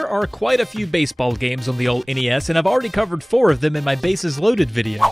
there are quite a few baseball games on the old NES, and I've already covered four of them in my Bases Loaded video.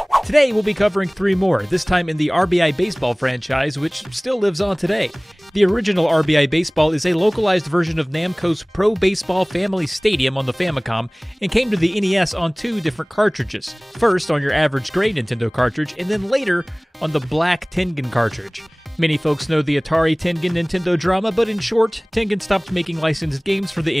Today, we'll be covering three more, this time in the RBI Baseball franchise, which still lives on today. The original RBI Baseball is a localized version of Namco's Pro Baseball Family Stadium on the Famicom and came to the NES on two different cartridges. First on your average gray Nintendo cartridge, and then later on the black Tengen cartridge. Many folks know the Atari Tengen Nintendo drama, but in short, Tengen stopped making licensed games for the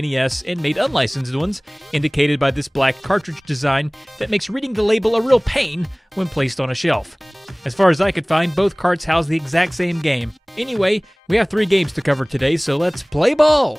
NES and made unlicensed ones, indicated by this black cartridge design that makes reading the label a real pain when placed on a shelf. As far as I could find, both carts house the exact same game. Anyway, we have three games to cover today, so let's play ball!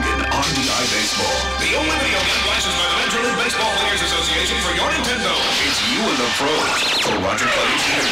RBI Baseball. The only video game licensed by the Major League Baseball Players Association for your Nintendo. It's you and the pros for Roger Clemens here.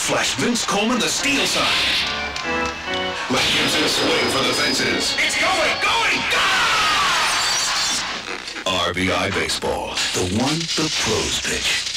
Flash Vince Coleman the steal sign. Let Gibson swing for the fences. It's going, going, go! RBI Baseball, the one the pros pitch.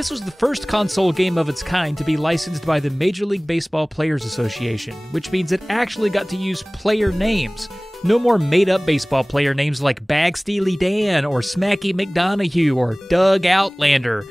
This was the first console game of its kind to be licensed by the Major League Baseball Players Association, which means it actually got to use player names. No more made up baseball player names like Bag Steely Dan or Smacky McDonough or Doug Outlander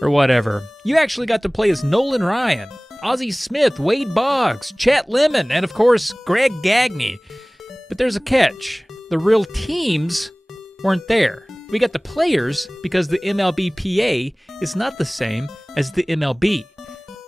or whatever. You actually got to play as Nolan Ryan, Ozzie Smith, Wade Boggs, Chet Lemon, and of course, Greg Gagne. But there's a catch the real teams weren't there. We got the players because the MLBPA is not the same as the MLB.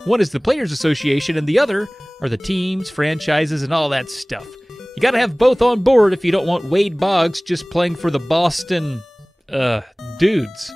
One is the Players Association, and the other are the teams, franchises, and all that stuff. You gotta have both on board if you don't want Wade Boggs just playing for the Boston, uh, dudes.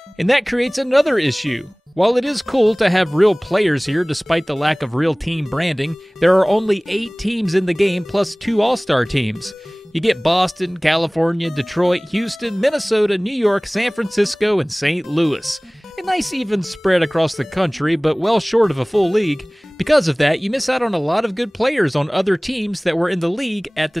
And that creates another issue. While it is cool to have real players here despite the lack of real team branding, there are only eight teams in the game plus two All Star teams. You get Boston, California, Detroit, Houston, Minnesota, New York, San Francisco, and St. Louis. A nice even spread across the country, but well short of a full league. Because of that, you miss out on a lot of good players on other teams that were in the league at the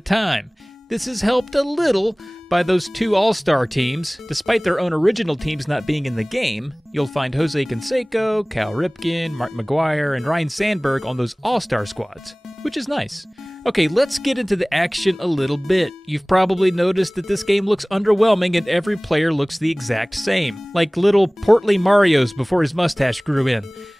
time. This is helped a little by those two All Star teams. Despite their own original teams not being in the game, you'll find Jose Canseco, Cal Ripken, Mark McGwire, and Ryne Sandberg on those All Star squads, which is nice. Okay, let's get into the action a little bit. You've probably noticed that this game looks underwhelming and every player looks the exact same, like little portly Marios before his mustache grew in.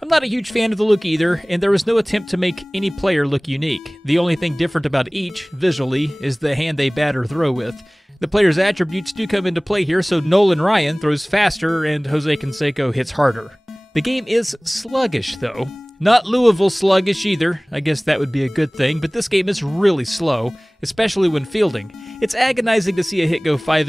I'm not a huge fan of the look either, and there was no attempt to make any player look unique. The only thing different about each, visually, is the hand they bat or throw with. The player's attributes do come into play here, so Nolan Ryan throws faster and Jose Canseco hits harder. The game is sluggish, though. Not Louisville sluggish either. I guess that would be a good thing, but this game is really slow, especially when fielding. It's agonizing to see a hit go 5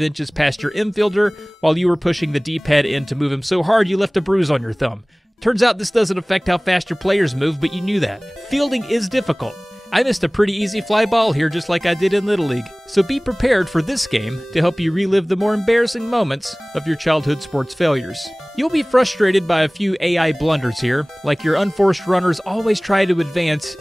inches past your infielder while you were pushing the D pad in to move him so hard you left a bruise on your thumb. Turns out this doesn't affect how fast your players move, but you knew that. Fielding is difficult. I missed a pretty easy fly ball here just like I did in Little League, so be prepared for this game to help you relive the more embarrassing moments of your childhood sports failures. You'll be frustrated by a few AI blunders here, like your unforced runners always try to advance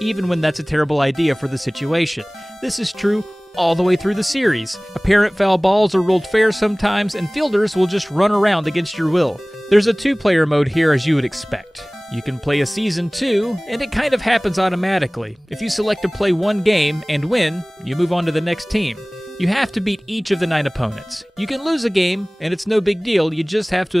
even when that's a terrible idea for the situation. This is true all the way through the series. Apparent foul balls are ruled fair sometimes, and fielders will just run around against your will. There's a two player mode here as you would expect. You can play a season 2, and it kind of happens automatically. If you select to play one game and win, you move on to the next team. You have to beat each of the nine opponents. You can lose a game, and it's no big deal, you just have to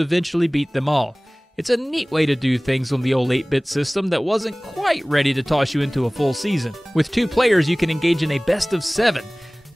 eventually beat them all. It's a neat way to do things on the old 8 bit system that wasn't quite ready to toss you into a full season. With two players, you can engage in a best of seven,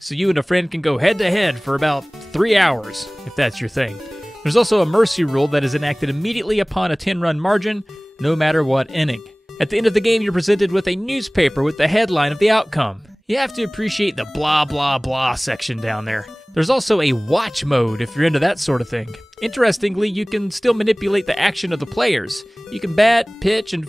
so you and a friend can go head to head for about three hours, if that's your thing. There's also a mercy rule that is enacted immediately upon a 10 run margin, no matter what inning. At the end of the game, you're presented with a newspaper with the headline of the outcome. You have to appreciate the blah blah blah section down there. There's also a watch mode if you're into that sort of thing. Interestingly, you can still manipulate the action of the players. You can bat, pitch, and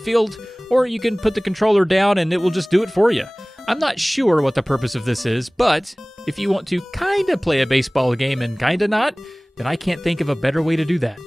field, or you can put the controller down and it will just do it for you. I'm not sure what the purpose of this is, but if you want to kinda play a baseball game and kinda not, then I can't think of a better way to do that.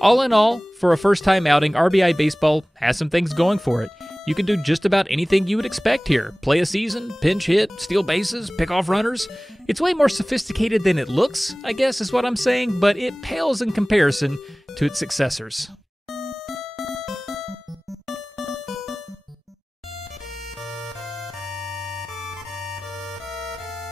All in all, for a first time outing, RBI Baseball has some things going for it. You can do just about anything you would expect here play a season, pinch hit, steal bases, pick off runners. It's way more sophisticated than it looks, I guess is what I'm saying, but it pales in comparison to its successors.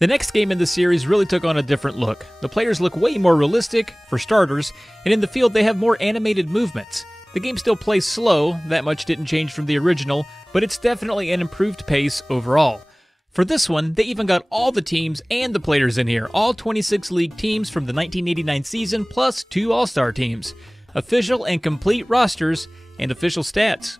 The next game in the series really took on a different look. The players look way more realistic, for starters, and in the field they have more animated movements. The game still plays slow, that much didn't change from the original, but it's definitely an improved pace overall. For this one, they even got all the teams and the players in here, all 26 league teams from the 1989 season, plus two All Star teams. Official and complete rosters, and official stats.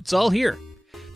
It's all here.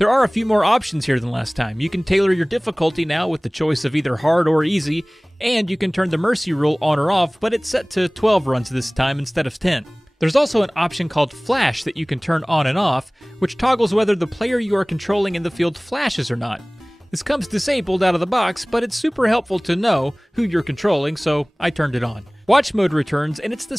There are a few more options here than last time. You can tailor your difficulty now with the choice of either hard or easy, and you can turn the mercy rule on or off, but it's set to 12 runs this time instead of 10. There's also an option called Flash that you can turn on and off, which toggles whether the player you are controlling in the field flashes or not. This comes disabled out of the box, but it's super helpful to know who you're controlling, so I turned it on. Watch mode returns, and it's the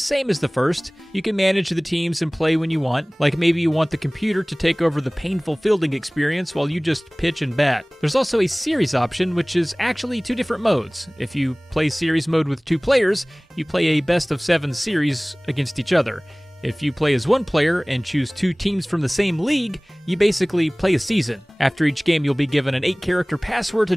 same as the first. You can manage the teams and play when you want, like maybe you want the computer to take over the painful fielding experience while you just pitch and bat. There's also a series option, which is actually two different modes. If you play series mode with two players, you play a best of seven series against each other. If you play as one player and choose two teams from the same league, you basically play a season. After each game, you'll be given an 8 character password to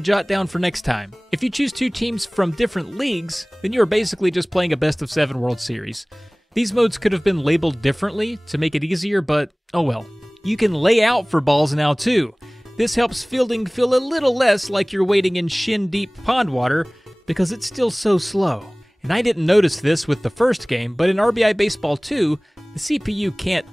jot down for next time. If you choose two teams from different leagues, then you are basically just playing a best of 7 World Series. These modes could have been labeled differently to make it easier, but oh well. You can lay out for balls now too. This helps fielding feel a little less like you're wading in shin deep pond water because it's still so slow. And I didn't notice this with the first game, but in RBI Baseball 2, the CPU can't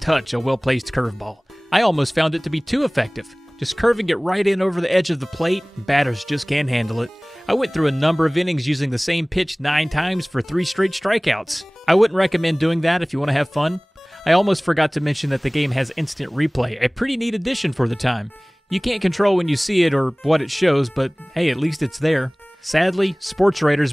touch a well placed curveball. I almost found it to be too effective. Just curving it right in over the edge of the plate, batters just can't handle it. I went through a number of innings using the same pitch nine times for three straight strikeouts. I wouldn't recommend doing that if you want to have fun. I almost forgot to mention that the game has instant replay, a pretty neat addition for the time. You can't control when you see it or what it shows, but hey, at least it's there. Sadly, sports writers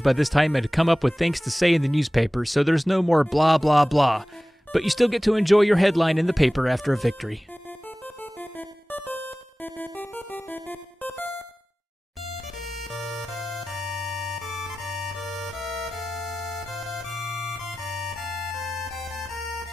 by this time had come up with things to say in the newspaper, so there's no more blah blah blah. But you still get to enjoy your headline in the paper after a victory.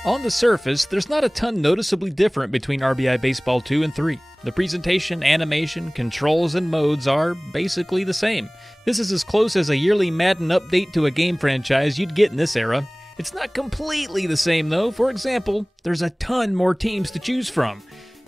On the surface, there's not a ton noticeably different between RBI Baseball 2 and 3. The presentation, animation, controls, and modes are basically the same. This is as close as a yearly Madden update to a game franchise you'd get in this era. It's not completely the same though. For example, there's a ton more teams to choose from.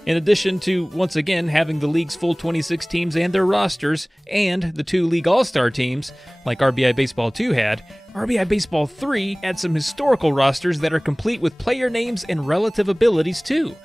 In addition to, once again, having the league's full 26 teams and their rosters, and the two League All Star teams, like RBI Baseball 2 had, RBI Baseball 3 adds some historical rosters that are complete with player names and relative abilities too.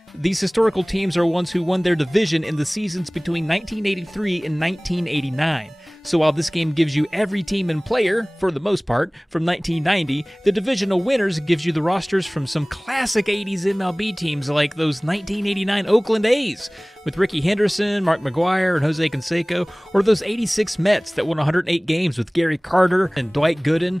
These historical teams are ones who won their division in the seasons between 1983 and 1989. So while this game gives you every team and player, for the most part, from 1990, the divisional winners gives you the rosters from some classic 80s MLB teams like those 1989 Oakland A's with Rickey Henderson, Mark McGwire, and Jose Canseco, or those 86 Mets that won 108 games with Gary Carter and Dwight Gooden.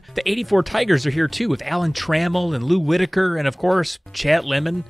The 84 Tigers are here too with Alan Trammell and Lou Whitaker, and of course, Chet Lemon.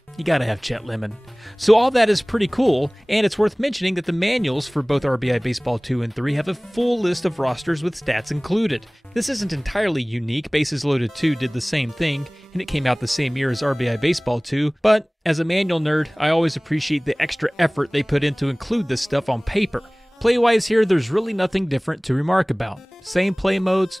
You gotta have Chet Lemon. So all that is pretty cool, and it's worth mentioning that the manuals for both RBI Baseball 2 and 3 have a full list of rosters with stats included. This isn't entirely unique, Bases Loaded 2 did the same thing, and it came out the same year as RBI Baseball 2, but as a manual nerd, I always appreciate the extra effort they put in to include this stuff on paper. Playwise here, there's really nothing different to remark about. Same play modes,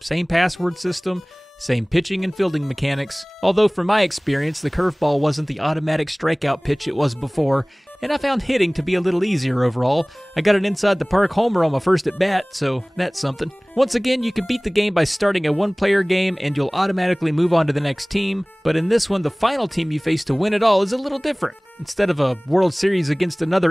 same password system, same pitching and fielding mechanics, although from my experience, the curveball wasn't the automatic strikeout pitch it was before, and I found hitting to be a little easier overall. I got an inside the park homer on my first at bat, so that's something. Once again, you can beat the game by starting a one player game and you'll automatically move on to the next team, but in this one, the final team you face to win it all is a little different. Instead of a World Series against another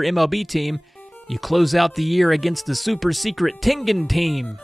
MLB team, you close out the year against the super secret Tengen team.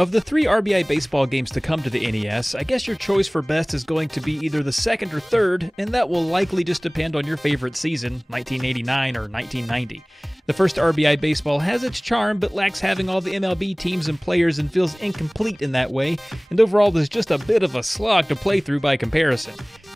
Of the three RBI baseball games to come to the NES, I guess your choice for best is going to be either the second or third, and that will likely just depend on your favorite season, 1989 or 1990. The first RBI baseball has its charm, but lacks having all the MLB teams and players and feels incomplete in that way, and overall is just a bit of a slog to play through by comparison.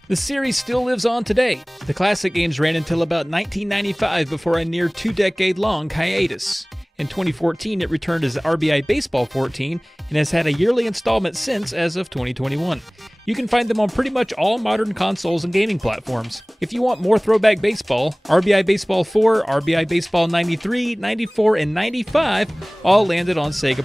The series still lives on today. The classic games ran until about 1995 before a near two decade long hiatus. In 2014, it returned as RBI Baseball 14 and has had a yearly installment since as of 2021. You can find them on pretty much all modern consoles and gaming platforms. If you want more throwback baseball, RBI Baseball 4, RBI Baseball 93, 94, and 95 all landed on Sega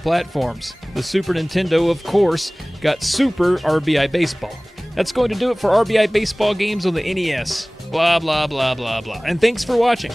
platforms. The Super Nintendo, of course, got Super RBI Baseball. That's going to do it for RBI Baseball games on the NES. Blah, blah, blah, blah, blah. And thanks for watching.